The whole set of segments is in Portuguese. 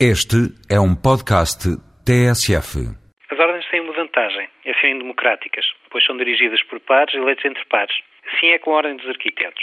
Este é um podcast TSF. As ordens têm uma vantagem, é serem democráticas, pois são dirigidas por pares eleitos entre pares. Assim é com a Ordem dos Arquitetos,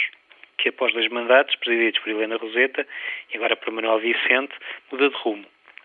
que após dois mandatos, presididos por Helena Roseta e agora por Manuel Vicente, muda de rumo.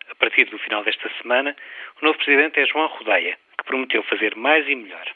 A partir do final desta semana, o novo presidente é João Rodeia, que prometeu fazer mais e melhor.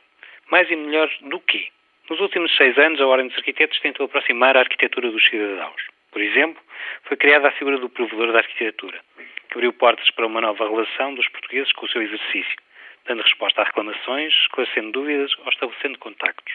Mais e melhor do quê? Nos últimos seis anos, a Ordem dos Arquitetos tentou aproximar a arquitetura dos cidadãos. Por exemplo, foi criada a figura do provedor da arquitetura, que abriu portas para uma nova relação dos portugueses com o seu exercício, dando resposta a reclamações, esclarecendo dúvidas ou estabelecendo contactos.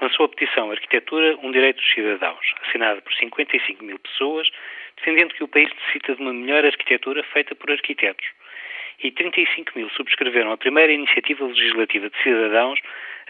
Lançou a petição Arquitetura, um direito dos cidadãos, assinada por 55 mil pessoas, defendendo que o país necessita de uma melhor arquitetura feita por arquitetos. E 35 mil subscreveram a primeira iniciativa legislativa de cidadãos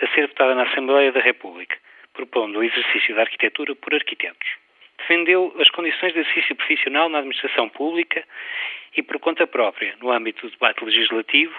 a ser votada na Assembleia da República, propondo o exercício da arquitetura por arquitetos defendeu as condições de exercício profissional na administração pública e por conta própria, no âmbito do debate legislativo,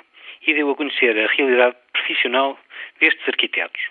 e deu a conhecer a realidade profissional destes arquitetos.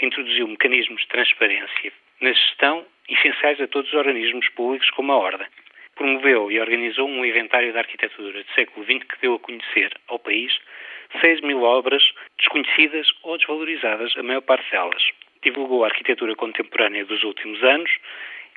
Introduziu mecanismos de transparência na gestão essenciais a todos os organismos públicos, como a Ordem. Promoveu e organizou um inventário da arquitetura do século XX que deu a conhecer ao país 6 mil obras desconhecidas ou desvalorizadas, a maior parte delas. Divulgou a arquitetura contemporânea dos últimos anos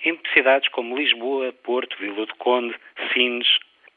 em cidades como Lisboa, Porto, Vila do Conde, Sines,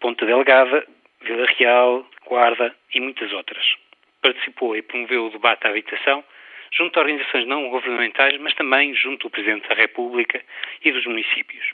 Ponta Delgada, Vila Real, Guarda e muitas outras. Participou e promoveu o debate à habitação junto a organizações não governamentais, mas também junto ao Presidente da República e dos municípios.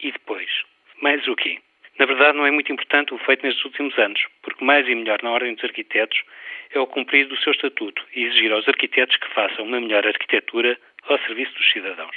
E depois? Mais o quê? Na verdade, não é muito importante o feito nestes últimos anos, porque mais e melhor na Ordem dos Arquitetos é o cumprir do seu estatuto e exigir aos arquitetos que façam uma melhor arquitetura ao serviço dos cidadãos.